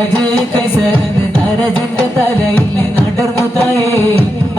ഹീറജ് കൈസരന് തരജന്റെ തലയിൽ നടർമുത്തായേ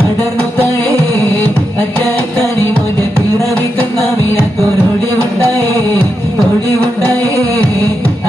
അടർമുത്തായേ അറ്റക്കനി മുന്റെ പിറവിക്കുന്ന വിനക്കൊരൊടിവുണ്ടായേ ഒടിവുണ്ടായേ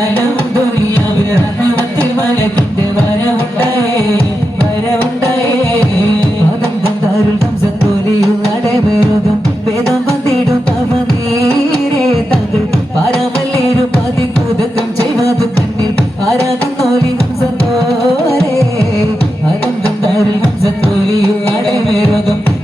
അലം ദുനിയാവിൽ റഹ്മത്തിൽ മലക്കിന്റെ വരവുണ്ടായേ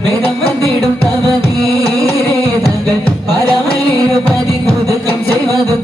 വേദം വന്നിടും തവനീരേ തങ്ങൾ. പാരാമല്ലേരു പാതി കൂതക്കം ചെയ്വതു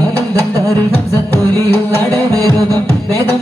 ആനന്ദം താരുൽ ഹംസത്തോലിയുള്ളടെ വേരോഗം വേദം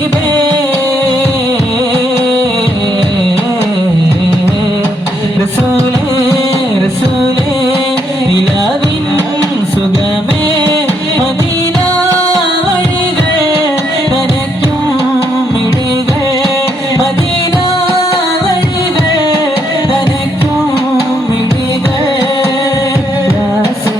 ഹബീബേ റസൂലേ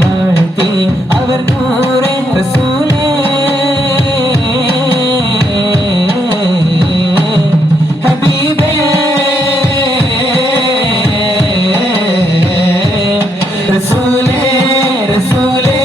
വാഴ്ത്തി അവർ റസൂലേ. ഹബീബേ. റസൂലേ റസൂലേ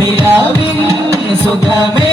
നിലാവിൻ സുഖമേ.